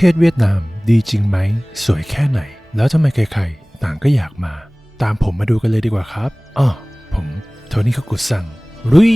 ทศเวียดนามดีจริงไหม สวยแค่ไหน แล้วทำไมใครๆ ต่างก็อยากมา ตามผมมาดูกันเลยดีกว่าครับอ๋อผมโทนี่คากุซังรุย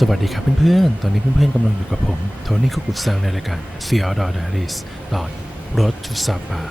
สวัสดีครับเพื่อนๆ ตอนนี้เพื่อนๆกำลังอยู่กับผม โทนี่คุกุซังในรายการ f e o d o r Diaries ตอน Road to Sapa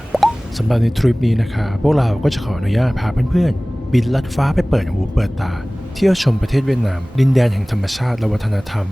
สำหรับในทริปนี้นะคะ พวกเราก็จะขออนุญาตพาเพื่อนๆ บินลัดฟ้าไปเปิดหูเปิดตา เที่ยวชมประเทศเวียดนาม ดินแดนแห่งธรรมชาติและวัฒนธรรม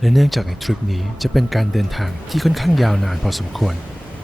และเนื่องจากในทริปนี้จะเป็นการเดินทางที่ค่อนข้างยาวนานพอสมควร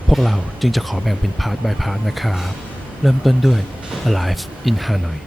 พวกเราจึงจะขอแบ่งเป็นพาร์ท by พาร์ทนะครับเริ่มต้นด้วย Alive in Hanoi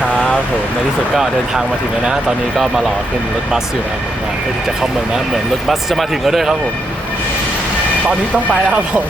ครับผมในที่สุดก็เดินทางมาถึงแล้วนะ ตอนนี้ก็มารอขึ้นรถบัสอยู่นะครับผมเพื่อที่จะเข้าเมืองนะ เหมือนรถบัสจะมาถึงแล้วด้วยครับผม ตอนนี้ต้องไปแล้วครับผม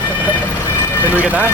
ไปลุยกันนะ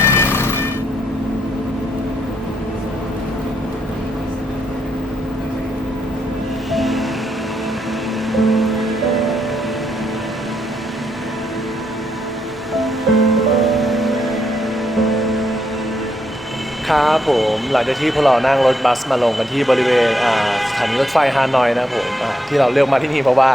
ครับผมหลังจากที่พวกเรานั่งรถบัสมาลงกันที่บริเวณอ่าสถานีรถไฟฮานอยนะครับผมอ่าที่เราเลือกมาที่นี่เพราะว่า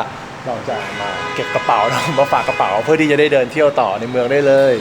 เราจะมาเก็บกระเป๋านะ มาฝากกระเป๋าเพื่อที่จะได้เดินเที่ยวต่อในเมืองได้เลย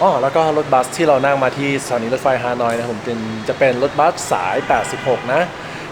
อ๋อแล้วก็รถบัสที่เรานั่งมาที่สถานีรถไฟฮานอยนะผมเป็นจะเป็นรถบัสสาย 86 นะ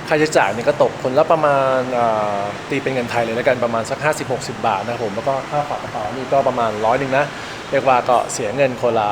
ค่าใช้จ่ายเนี่ยก็ตกคนละประมาณตีเป็นเงินไทยเลยแล้วกันประมาณสัก 50-60 บาทนะครับผมแล้วก็ค่าฝากกระเป๋านี่ก็ประมาณร้อยหนึ่งนะ เรียกว่าก็เสียเงินคนละ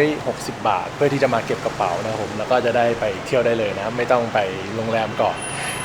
160 บาท เพื่อที่จะมาเก็บกระเป๋านะครับผมแล้วก็จะได้ไปเที่ยวได้เลยนะไม่ต้องไปโรงแรมก่อน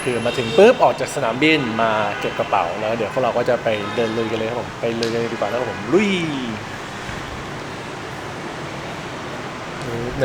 คือมาถึงปุ๊บออกจากสนามบินมาเก็บกระเป๋าแล้วเดี๋ยวพวกเราก็จะไปเดินลุยกันเลยครับผมไปลุยกันเลยดีกว่านะครับผมลุย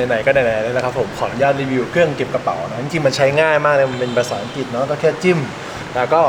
ไหนๆก็ไหนๆแล้วนะครับผมขออนุญาตรีวิวเครื่องเก็บกระเป๋านะจริงๆมันใช้ง่ายมากเลยมันเป็นภาษาอังกฤษเนาะก็แค่จิ้ม แล้วก็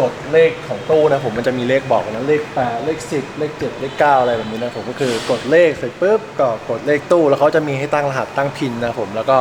กดเลขของตู้นะผมมันจะมีเลขบอกนะเลขแปดเลขสิบเลขเจ็ดเลขเก้าอะไรแบบนี้นะผมก็คือกดเลขเสร็จปุ๊บก็กดเลขตู้แล้วเขาจะมีให้ตั้งรหัสตั้งพินนะผมแล้วก็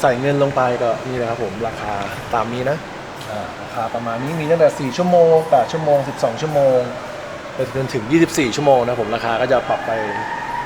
ใส่เงินลงไปก็นี่นะครับผมราคาตามนี้นะราคาประมาณนี้มีตั้งแต่ 4 ชั่วโมง 8 ชั่วโมง 12 ชั่วโมงไปจนถึง 24 ชั่วโมงนะผมราคาก็จะปรับไป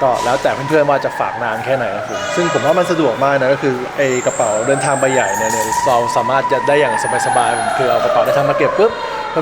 ก็แล้วแต่เพื่อนๆว่าจะฝากนานแค่ไหนนะผมซึ่งผมว่ามันสะดวกมากนะก็คือไอ้กระเป๋าเดินทางใบใหญ่เนี่ยเนี่ยเราสามารถจะได้อย่างสบายๆผมคือเอากระเป๋าเดินทางมาเก็บปุ๊บ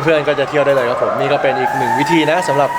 เพื่อนๆก็จะเที่ยวได้เลยครับผมนี่ก็เป็นอีกหนึ่งวิธีนะสำหรับ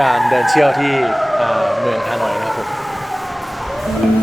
การเดินเที่ยวที่เมืองฮานอยนะครับผม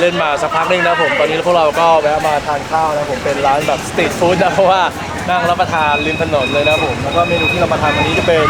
เล่นมาสักพักนึงนะผมตอนนี้พวกเราก็แวะมาทานข้าวนะผมเป็นร้านแบบสตรีทฟู้ดนะเพราะว่านั่งรับประทานริมถนนเลยนะผมแล้วก็เมนูที่เรามาทานวันนี้จะเป็น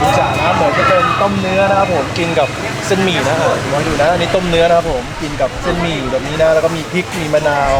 มิจ่านะเหมือนจะเป็นต้มเนื้อนะครับผมกินกับเส้นหมี่นะอะลองดูนะอันนี้ต้มเนื้อนะครับผมกินกับเส้นหมี่แบบนี้นะแล้วก็มีพริกมีมะนาว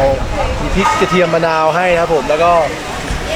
มีพริกกระเทียมมะนาวให้นะครับผมแล้วก็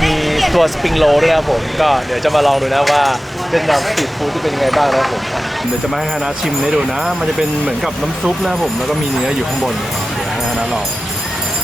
มีตัวสปริงโรลด้วยนะครับผมก็เดี๋ยวจะมาลองดูนะว่า เวียดนามสตรีทฟู้ดจะเป็นยังไงบ้างนะครับผมเดี๋ยวจะมาให้ฮานาชิมให้ดูนะ มันจะเป็นเหมือนกับน้ำซุปนะครับผม แล้วก็มีเนื้ออยู่ข้างบนเดี๋ยวให้ฮานาลอง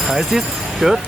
Hi sis good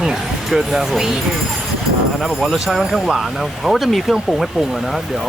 อืม good นะครับผมอ่าฮานาบอกว่ารสชาติค่อนข้างหวานนะครับเขาก็จะมีเครื่องปรุงให้ปรุงอะนะเดี๋ยว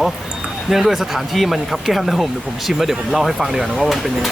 เนื่องด้วยสถานที่มันคับแก้มนะครับผมเดี๋ยวผมชิมแล้วเดี๋ยวผมเล่าให้ฟังดีกว่านะว่ามันเป็นยังไง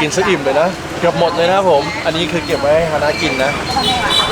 กินซะอิ่มเลยนะ เกือบหมดเลยนะครับผม อันนี้คือเก็บไว้ให้ฮานากินนะ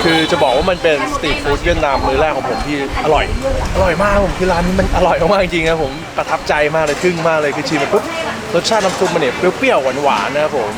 คือจะบอกว่ามันเป็นสตรีทฟู้ดเวียดนามมื้อแรกของผมที่อร่อย อร่อยมากผมคือร้านนี้มันอร่อยมากๆจริงๆนะผมประทับใจมากเลยทึ่งมากเลยคือชิมไปปุ๊บรสชาติน้ำซุปมันเนี่ยเปรี้ยวๆหวานๆนะครับผม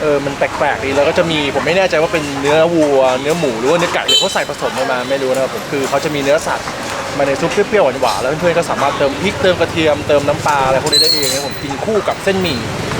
เออมันแปลกๆดีแล้วก็จะมีผมไม่แน่ใจว่าเป็นเนื้อวัว เนื้อหมูหรือว่าเนื้อไก่หรือเขาใส่ผสมกันมาไม่รู้นะครับผมคือเขาจะมีเนื้อสัตว์มาในซุปเปรี้ยวๆหวานๆแล้วเพื่อนๆก็สามารถเติมพริกเติมกระเทียมเติมน้ำปลาอะไรพวกนี้ได้เองนะผมกินคู่กับเส้นหมี่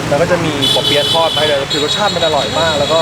แล้วก็จะมีปอเปี๊ยะทอดมาให้เลยคือรสชาติมันอร่อยมาก แล้วก็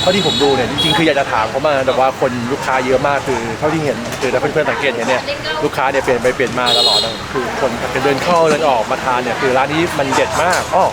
เท่าที่ผมดูเนี่ยจริงๆคืออยากจะถามเขามาแต่ว่าคนลูกค้าเยอะมากคือเท่าที่เห็นคือถ้าเพื่อนๆสังเกตเห็นเนี่ยลูกค้าเนี่ยเปลี่ยนไปเปลี่ยนมาตลอดนะคือคนเดินเข้าเดินออกมาทานเนี่ยคือร้านนี้มันเด็ดมากอ้อ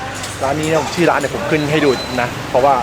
ร้านนี้เนี่ยชื่อร้านเนี่ยผมขึ้นให้ดูนะ เพราะว่า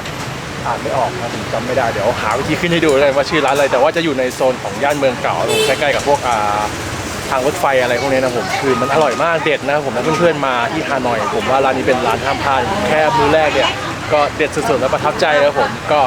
อ่านไม่ออกนะผมจำไม่ได้เดี๋ยวหาวิธีขึ้นให้ดูเลยว่าชื่อร้านอะไรแต่ว่าจะอยู่ในโซนของย่านเมืองเก่าใกล้ๆกับพวกอ่า ทางรถไฟอะไรพวกนี้นะผมคือมันอร่อยมากเด็ดนะผมนะเพื่อนๆมาที่ฮานอย ผมว่าร้านนี้เป็นร้านห้ามพลาดแค่มื้อแรกเนี่ยก็เด็ดสุดๆและประทับใจแล้วผมก็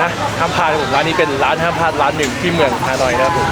นะห้ามพลาดผมร้านนี้เป็นร้านห้ามพลาดร้านหนึ่งที่เมืองฮานอยนะครับผม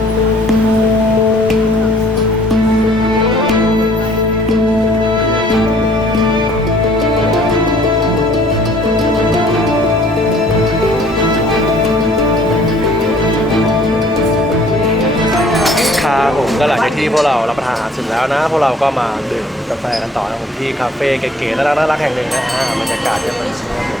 พวกเรารับประทานอาหารเสร็จแล้วนะ พวกเราก็มาดื่มกาแฟกันต่อนะผมที่คาเฟ่เก๋ๆน่ารักน่ารักแห่งหนึ่งนะอ่าบรรยากาศเนนะครับผม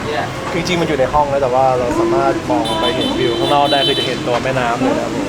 จริงๆมันอยู่ในห้องนะแต่ว่าเราสามารถมองออกไปเห็นวิวข้างนอกได้คือจะเห็นตัวแม่น้ำเลยนะครับผม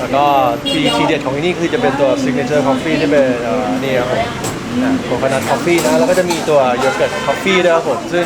แล้วก็ที่ทีเด็ดของที่นี่คือจะเป็นตัว signature coffee ที่เป็นเอ่อนี่ครับผมโคคอนัทคอฟฟี่นะแล้วก็จะมีตัวโยเกิร์ตคอฟฟี่ด้วยครับผมซึ่ง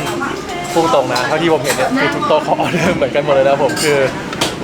พุ่งตรงนะเท่าที่ผมเห็นเนี่ยคือทุกโต๊ะเขาออเดอร์เหมือนกันหมดเลยนะผมคือ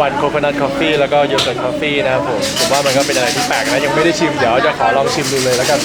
วันโค c o นัทคอฟฟี่แล้วก็โยเกิร์ตคอฟฟี่นะครับผม ผมว่ามันก็เป็นอะไรที่แปลกนะ ยังไม่ได้ชิม เดี๋ยวจะขอลองชิมดูเลยแล้วกัน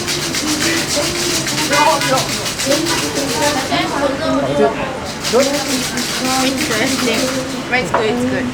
It's interesting. But it's good, it's good.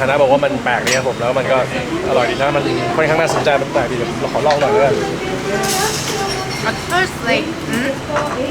คณะบอกว่ามันแปลกดีครับผม แล้วมันก็อร่อยดีนะ มันค่อนข้างน่าสนใจ มันแปลกดีเดี๋ยวเราขอลองหน่อยเลย At first, like, hmm?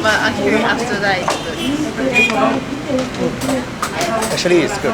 but actually after that, it's good. actually it's good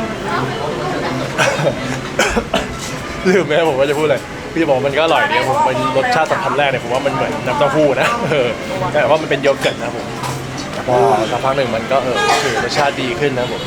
ลืมไหมผมว่าจะพูดอะไรพี่จะบอกว่ามันก็อร่อยดีครับผมเป็นรสชาติสัมผัสแรกเนี่ยผมว่ามันเหมือนน้ำเต้าหู้นะเออแต่ว่ามันเป็นโยเกิร์ตนะครับผมแต่พอสักพักหนึ่งมันก็เออคือรสชาติดีขึ้นนะครับผม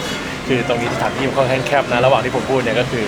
คือตรงนี้สถานที่มันค่อนข้างแคบนะระหว่างที่ผมพูดเนี่ยก็คือ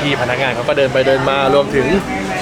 พี่พนักงานเขาก็เดินไปเดินมารวมถึง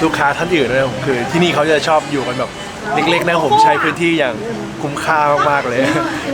ลูกค้าท่านอื่นด้วยนะครับผมคือที่นี่เขาจะชอบอยู่กันแบบเล็กๆนะครับผมใช้พื้นที่อย่างคุ้มค่ามากๆเลย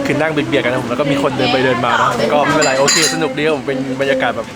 คือนั่งเบียดๆกันนะผมแล้วก็มีคนเดินไปเดินมานะก็ไม่เป็นไรโอเคสนุกดีครับผมเป็นบรรยากาศแบบ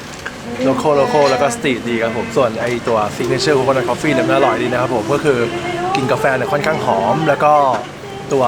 โลโก้โลโก้แล้วก็สตรีทดีครับผม ส่วนไอตัวซิกเนเจอร์โคโคนัทคอฟฟี่เนี่ยมันอร่อยดีนะครับผมก็คือกินกาแฟเนี่ยค่อนข้างหอม แล้วก็ตัว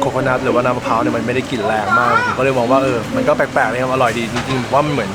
โคโคนัทหรือว่าน้ำมะพร้าวเนี่ยมันไม่ได้กลิ่นแรงมากผมก็เลยมองว่าเออมันก็แปลกๆนะครับอร่อยดีจริงๆผมว่ามันเหมือน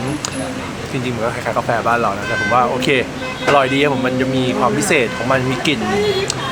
จริงๆมันก็คล้ายๆกาแฟบ้านเรานะแต่ผมว่าโอเคอร่อยดีครับผมมันจะมีความพิเศษของมันมีกลิ่น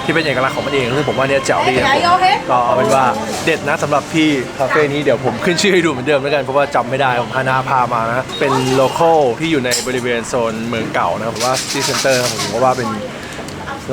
ที่เป็นเอกลักษณ์ของมันเองซึ่งผมว่าเนี่ยเจ๋วดีครับผมก็เอาเป็นว่าเด็ดนะสำหรับที่คาเฟ่นี้เดี๋ยวผมขึ้นชื่อให้ดูเหมือนเดิมแล้วกันเพราะว่าจำไม่ได้ผมพานาพามานะเป็นโลโก้ที่อยู่ในบริเวณโซนเมืองเก่านะครับผมว่าซิตี้เซ็นเตอร์ผมก็ว่าเป็น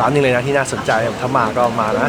ร้านหนึงเลยนะที่น่าสนใจถ้ามาก็มานะ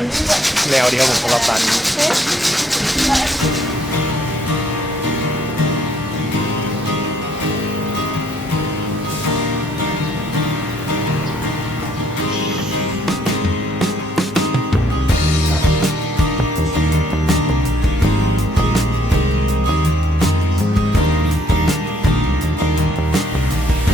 แนวดีครับผมสำหรับร้านนี้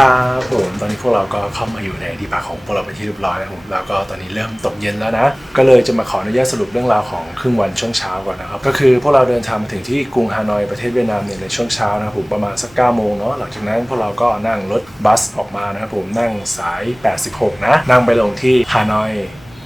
ครับผมตอนนี้พวกเราก็เข้ามาอยู่ในที่พักของพวกเราเป็นที่เรียบร้อยแล้วผมแล้วก็ตอนนี้เริ่มตกเย็นแล้วนะ ก็เลยจะมาขออนุญาตสรุปเรื่องราวของครึ่งวันช่วงเช้าก่อนนะครับ ก็คือพวกเราเดินทางมาถึงที่กรุงฮานอยประเทศเวียดนามเนี่ยในช่วงเช้านะครับผมประมาณสัก9โมงเนาะหลังจากนั้นพวกเราก็นั่งรถบัสออกมานะครับผมนั่งสาย 86 นะ นั่งไปลงที่ฮานอย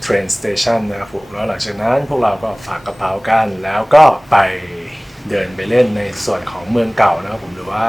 เทรนสเตชันนะครับผมแล้วหลังจากนั้นพวกเราก็ฝากกระเป๋ากันแล้วก็ไปเดินไปเล่นในส่วนของเมืองเก่านะครับผมหรือว่า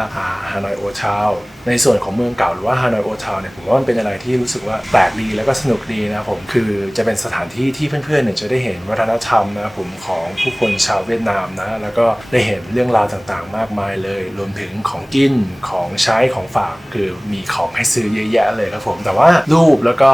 ฮานอยโอทาวในส่วนของเมืองเก่าหรือว่าฮานอยโอทาวเนี่ยผมว่ามันเป็นอะไรที่รู้สึกว่าแปลกดีแล้วก็สนุกดีนะครับผมคือจะเป็นสถานที่ที่เพื่อนๆเนี่ยจะได้เห็นวัฒนธรรมนะครับผมของผู้คนชาวเวียดนามนะแล้วก็ได้เห็นเรื่องราวต่างๆ มากมายเลย รวมถึงของกินของใช้ของฝากคือมีของให้ซื้อเยอะแยะเลยครับผมแต่ว่ารูปแล้วก็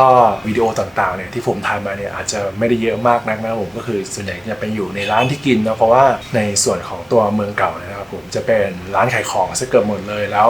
วิดีโอต่างๆเนี่ยที่ผมถ่ายมาเนี่ยอาจจะไม่ได้เยอะมากนักนะครับผมก็คือส่วนใหญ่จะเป็นอยู่ในร้านที่กินนะเพราะว่าในส่วนของตัวเมืองเก่านะครับผมจะเป็นร้านขายของซะเกือบหมดเลยแล้ว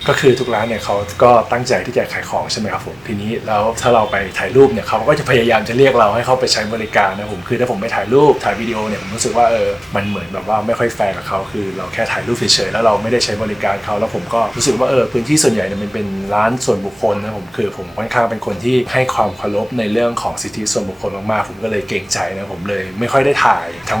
ก็คือทุกร้านเนี่ยเขาก็ตั้งใจที่จะขายของใช่ไหมครับผมทีนี้แล้วถ้าเราไปถ่ายรูปเนี่ยเขาก็จะพยายามจะเรียกเราให้เข้าไปใช้บริการนะผมคือถ้าผมไม่ถ่ายรูปถ่ายวิดีโอเนี่ยผมรู้สึกว่าเออมันเหมือนแบบว่าไม่ค่อยแฟร์กับเขาคือเราแค่ถ่ายรูปเฉยๆแล้วเราไม่ได้ใช้บริการเขาแล้วผมก็รู้สึกว่าเออพื้นที่ส่วนใหญ่เนี่ยมันเป็นร้านส่วนบุคคลนะผมคือผมค่อนข้างเป็นคนที่ให้ความเคารพในเรื่องของสิทธิส่วนบุคคลมากๆผมก็เลยเกรงใจนะผมเลย ไม่ค่อยได้ถ่ายทั้ง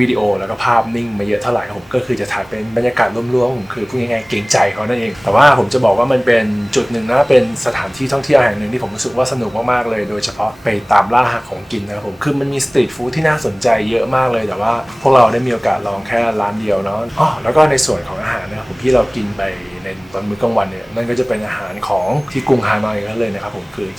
วิดีโอแล้วก็ภาพนิ่งมาเยอะเท่าไหร่ผมก็คือจะถ่ายเป็นบรรยากาศร่วมๆผมคือพูดง่ายๆเกรงใจเขานั่นเองแต่ว่าผมจะบอกว่ามันเป็นจุดหนึ่งนะเป็นสถานที่ท่องเที่ยวแห่งหนึ่งที่ผมรู้สึกว่าสนุกมากๆเลย โดยเฉพาะไปตามล่าหาของกินนะครับผมคือมันมีสตรีทฟู้ดที่น่าสนใจเยอะมากเลยแต่ว่า พวกเราได้มีโอกาสลองแค่ร้านเดียวเนาะอ๋อแล้วก็ในส่วนของอาหารนะครับผมที่เรากินไปในตอนมื้อกลางวันเนี่ยนั่นก็จะเป็นอาหารของที่กรุงฮานอยนั่นเลยนะครับผมคือ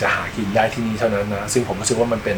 จะหากินได้ที่นี่เท่านั้นนะซึ่งผมรู้สึกว่ามันเป็น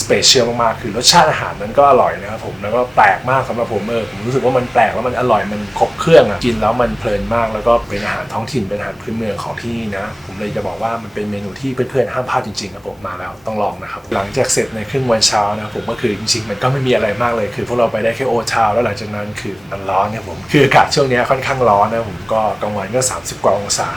สเปเชียลมากๆ คือรสชาติอาหารนั้นก็อร่อยนะครับผม แล้วก็แปลกมากสำหรับผมเออ ผมรู้สึกว่ามันแปลกแล้วมันอร่อย มันครบเครื่องอะ กินแล้วมันเพลินมาก แล้วก็เป็นอาหารท้องถิ่น เป็นอาหารพื้นเมืองของที่นี่นะ เลยจะบอกว่ามันเป็นเมนูที่เพื่อนๆห้ามพลาดจริงๆครับผมมาแล้วต้องลองนะครับหลังจากเสร็จในครึ่งวันเช้านะครับผมก็คือจริงๆ มันก็ไม่มีอะไรมากเลยคือพวกเราไปได้แค่โอทาวแล้วหลังจากนั้นคือมันร้อนครับผมคืออากาศช่วงนี้ค่อนข้างร้อนนะผมก็กลางวันก็ 30 กว่าองศา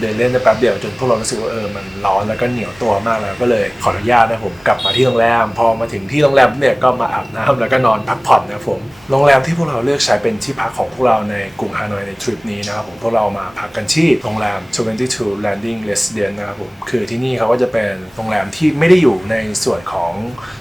เดินเล่นได้แป๊บเดียวจนพวกเรารู้สึกว่าเออมันร้อนแล้วก็เหนียวตัวมากแล้วก็เลยขออนุญาตนะผมกลับมาที่โรงแรม พอมาถึงที่โรงแรมเนี่ยก็มาอาบน้ำแล้วก็นอนพักผ่อนนะผมโรงแรมที่พวกเราเลือกใช้เป็นที่พักของพวกเราในกรุงฮานอยในทริปนี้นะครับผมพวกเรามาพักกันที่โรงแรม22 Landing Res Residence นะครับผม คือที่นี่เขาก็จะเป็นโรงแรมที่ไม่ได้อยู่ในส่วนของ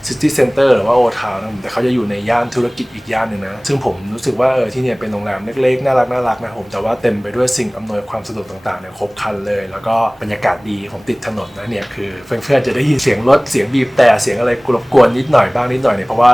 City Center หรือว่า Old Town นะผมแต่เขาจะอยู่ในย่านธุรกิจอีกย่านหนึ่งนะ ซึ่งผมรู้สึกว่าเออที่เนี่ยเป็นโรงแรมเล็กๆ น่ารักน่ารักนะผม แต่ว่าเต็มไปด้วยสิ่งอำนวยความสะดวกต่างๆเนี่ยครบครันเลย แล้วก็บรรยากาศดีผมติดถนนนะเนี่ยคือเพื่อนๆจะได้ยินเสียงรถเสียงบีบแต่เสียงอะไรกรบกวนนิดหน่อยบ้างนิดหน่อยเนี่ยเพราะว่า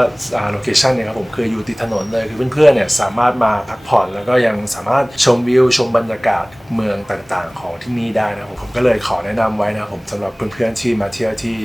โลเคชันเนี่ยครับผมคืออยู่ติดถนนเลยคือเพื่อนๆเนี่ยสามารถมาพักผ่อนแล้วก็ยังสามารถชมวิวชมบรรยากาศเมืองต่างๆ ของที่นี่ได้นะผมผมก็เลยขอแนะนำไว้นะครับผมสำหรับเพื่อนๆที่มาเที่ยวที่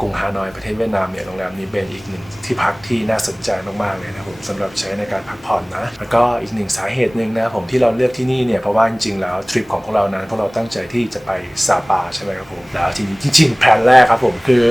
กรุงฮานอยประเทศเวียดนามเนี่ยโรงแรมนี้เป็นอีกหนึ่งที่พักที่น่าสนใจมากๆเลยนะครับผมสำหรับใช้ในการพักผ่อนนะแล้วก็อีกหนึ่งสาเหตุหนึ่งนะครับผมที่เราเลือกที่นี่เนี่ยเพราะว่าจริงๆแล้วทริปของพวกเรานั้นพวกเราตั้งใจที่จะไปซาปาใช่ไหมครับผมแล้วทีนี้จริงๆแผนแรกครับผมคือ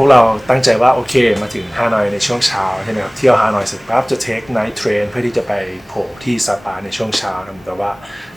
พวกเราตั้งใจว่าโอเคมาถึงฮานอยในช่วงเช้าใช่ไหมครับเที่ยวฮานอยเสร็จปั๊บจะเทคไนท์เทรนเพื่อที่จะไปโผล่ที่ซาปาในช่วงเช้านะแต่ว่า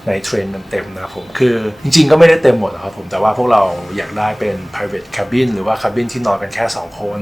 ในเทรนมันเต็มนะผมคือจริงๆก็ไม่ได้เต็มหมดหรอกครับผมแต่ว่าพวกเราอยากได้เป็น private cabin หรือว่า cabin ที่นอนกันแค่ 2 คน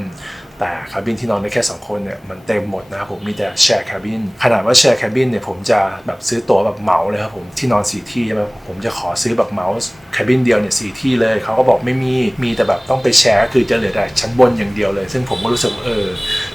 แต่คาบินที่นอนได้แค่ 2 คนเนี่ยมันเต็มหมดนะครับผมมีแต่แชร์คาบินขนาดว่าแชร์คาบินเนี่ยผมจะแบบซื้อตั๋วแบบเหมาเลยครับผมที่นอนสี่ที่ใช่ไหมผมจะขอซื้อแบบเหมาคาบินเดียวเนี่ยสี่ที่เลยเขาก็บอกไม่มีมีแต่แบบต้องไปแชร์คือจะเหลือแต่ชั้นบนอย่างเดียวเลย ซึ่งผมก็รู้สึกเออ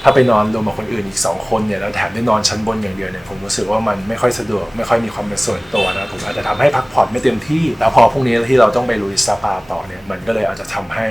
ถ้าไปนอนรวมกับคนอื่นอีก 2 คนเนี่ยแล้วแถมได้นอนชั้นบนอย่างเดียวเนี่ยผมรู้สึกว่ามันไม่ค่อยสะดวกไม่ค่อยมีความเป็นส่วนตัวนะผมอาจจะทำให้พักผ่อนไม่เต็มที่ แล้วพอพรุ่งนี้ที่เราต้องไปลุยสปาต่อเนี่ยมันก็เลยอาจจะทำให้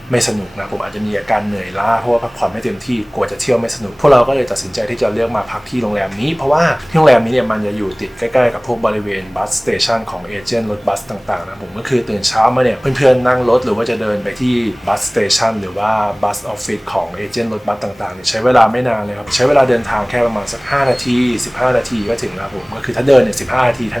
ไม่สนุกนะผมอาจจะมีอาการเหนื่อยล้าเพราะว่าพักผ่อนไม่เต็มที่กลัวจะเที่ยวไม่สนุกพวกเราก็เลยตัดสินใจที่จะเลือกมาพักที่โรงแรมนี้ เพราะว่าที่โรงแรมนี้เนี่ยมันจะอยู่ติดใกล้ๆกับพวกบริเวณบัสสเตชันของเอเจนต์รถบัสต่างๆนะผมก็คือตื่นเช้ามาเนี่ยเพื่อนๆนั่งรถหรือว่าจะเดินไปที่บัสสเตชันหรือว่าบัสออฟฟิศของเอเจนต์รถบัสต่างๆเนี่ยใช้เวลาไม่นานเลยครับใช้เวลาเดินทางแค่ประมาณสัก 5 นาที 15 นาทีก็ถึงแล้วผมก็คือถ้าเดินเนี่ย15นาทีถ้า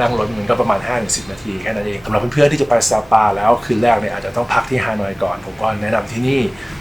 นั่งรถมันก็ประมาณ5-10 นาทีแค่นั้นเองสำหรับเพื่อนๆที่จะไปซาปาแล้วคืนแรกเนี่ยอาจจะต้องพักที่ฮานอยก่อนผมก็แนะนำที่นี่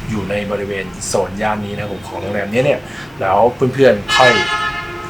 อยู่ในบริเวณโซนย่านนี้นะครับผมของโรงแรมเนี้ยเนี่ยแล้วเพื่อนๆค่อย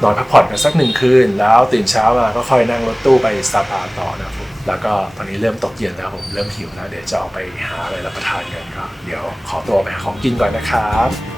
นอนพักผ่อนกันสักหนึ่งคืน แล้วตื่นเช้ามาก็ค่อยนั่งรถตู้ไปซาปาต่อนะครับแล้วก็ตอนนี้เริ่มตกเย็นแล้วผมเริ่มหิวแล้วเดี๋ยวจะออกไปหาอะไรรับประทานกันก็เดี๋ยวขอตัวไปหาของกินก่อนนะครับ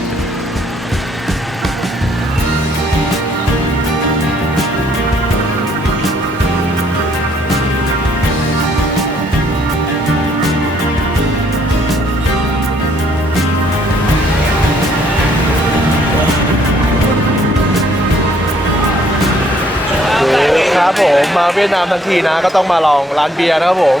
มาเวียดนามทั้งทีนะ ก็ต้องมาลองร้านเบียร์นะครับผม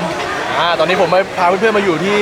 อ่าตอนนี้ผมมาพาเพื่อนๆมาอยู่ที่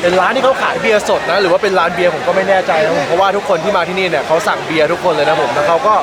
เป็นร้านที่เขาขายเบียร์สดนะหรือว่าเป็นร้านเบียร์ผมก็ไม่แน่ใจนะผมเพราะว่าทุกคนที่มาที่นี่เนี่ยเขาสั่งเบียร์ทุกคนเลยนะผมแล้วเขาก็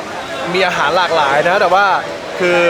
มีอาหารหลากหลายนะ แต่ว่าคือ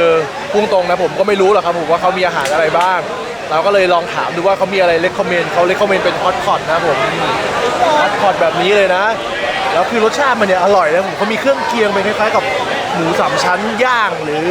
พุ่งตรงนะผมก็ไม่รู้หรอกครับผมว่าเขามีอาหารอะไรบ้าง เราก็เลยลองถามดูว่าเขามีอะไรเลคคอมเมนต์เขาเลคคอมเมนต์เป็นฮอตพอตนะผมฮอตพอตแบบนี้เลยนะแล้วคือรสชาติมันเนี่ยอร่อยนะผมเขามีเครื่องเคียงเป็นคล้ายๆกับ หมูสามชั้นย่างหรือ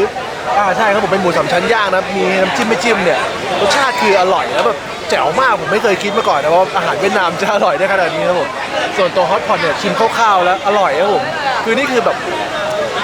อ่าใช่ครับผมเป็นหมูสามชั้นย่างนะมีน้ำจิ้มไม่จิ้มเนี่ยรสชาติคืออร่อยแล้วแบบแจ๋วมากผมไม่เคยคิดมาก่อนนะว่าอาหารเวียดนามจะอร่อยได้ขนาดนี้ครับผมส่วนตัวฮอตพอตเนี่ยชิมคร่าวๆแล้วอร่อยครับผมคือนี่คือแบบ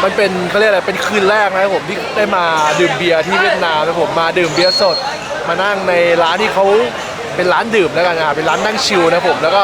มันเป็นเขาเรียกอะไรเป็นคืนแรกนะครับผมที่ได้มาดื่มเบียร์ที่เวียดนามนะผมมาดื่มเบียร์สด มานั่งในร้านที่เขาเป็นร้านดื่มแล้วกันนะเป็นร้านนั่งชิลนะผมแล้วก็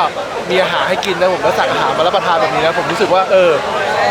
มีอาหารให้กินนะผมแล้วสั่งอาหารมารับประทานแบบนี้นะผมรู้สึกว่าเออ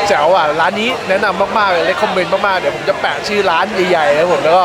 แจ๋วอะร้านนี้แนะนำมากๆเลยเลยคอมเมนต์มากๆเดี๋ยวผมจะแปะชื่อร้านใหญ่ๆนะผมแล้วก็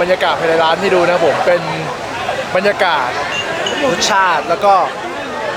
บรรยากาศภายในร้านให้ดูนะผมเป็นบรรยากาศรสชาติแล้วก็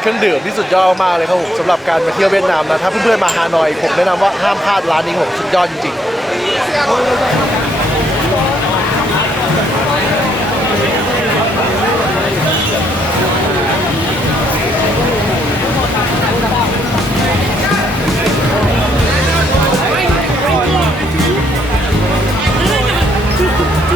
เครื่องดื่มที่สุดยอดมากเลยครับผมสำหรับการมาเที่ยวเวียดนามนะถ้าเพื่อนๆมาฮานอย ผมแนะนำว่าห้ามพลาดร้านนี้ผมสุดยอดจริงๆ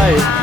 น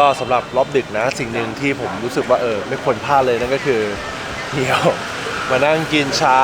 ก็สำหรับรอบดึกนะ สิ่งหนึ่งที่ผมรู้สึกว่าเออไม่ควรพลาดเลยนั่นก็คือเที่ยว มานั่งกินชา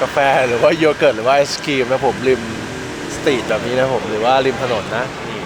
กาแฟหรือว่าโยเกิร์ตหรือว่าไอศครีมนะผมริมสตรีทแบบนี้นะผมหรือว่าริมถนนนะนี่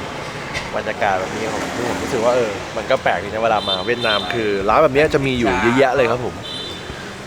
บรรยากาศแบบนี้ผมซึ่งผมรู้สึกว่าเออมันก็แปลกดีนะเวลามาเวียดนามคือร้านแบบนี้จะมีอยู่เยอะแยะเลยครับผม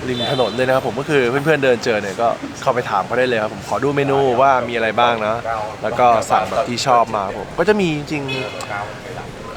ริมถนนเลยนะครับผมก็คือเพื่อนๆเดินเจอเนี่ยก็เข้าไปถามเขาได้เลยครับผมขอดูเมนูว่ามีอะไรบ้างนะ แล้วก็สั่งแบบที่ชอบมาครับผมก็จะมีจริงๆ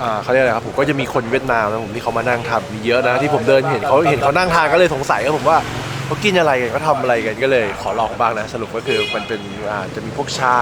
อ่าเขาเรียกอะไรครับผมก็จะมีคนเวียดนามนะผมที่เขามานั่งทำมีเยอะนะที่ผมเดินเห็นเขาเห็นเขานั่งทานก็เลยสงสัยครับผมว่าเขากินอะไรกันเขาทำอะไรกันก็เลยขอลองบ้างนะ สรุปก็คือมันเป็นอ่าจะมีพวกชา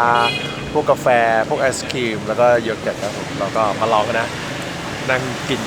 พวกกาแฟ พวกไอศครีม แล้วก็โยเกิร์ตครับผมเราก็มาลองกันนะ นั่งกิน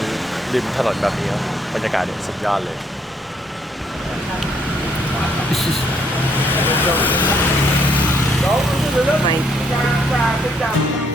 ริมถนนแบบนี้ครับบรรยากาศเนี่ยสุดยอดเลยไม่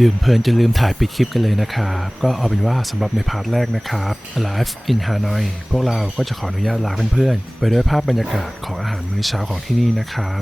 ดื่มเพลินจะลืมถ่ายปิดคลิปกันเลยนะครับ ก็เอาเป็นว่าสำหรับในพาร์ทแรกนะครับ Alive in Hanoi พวกเราก็จะขออนุญาตลาเพื่อนๆ ไปด้วยภาพบรรยากาศของอาหารมื้อเช้าของที่นี่นะครับ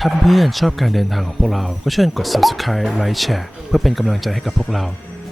ถ้าเพื่อนๆชอบการเดินทางของพวกเรา ก็เชิญกด subscribe ไลค์แชร์เพื่อเป็นกำลังใจให้กับพวกเรา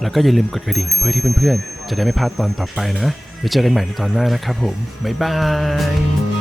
แล้วก็อย่าลืมกดกระดิ่งเพื่อที่เพื่อนๆ จะได้ไม่พลาดตอนต่อไปนะไว้เจอกันใหม่ในตอนหน้านะครับผมบ๊ายบาย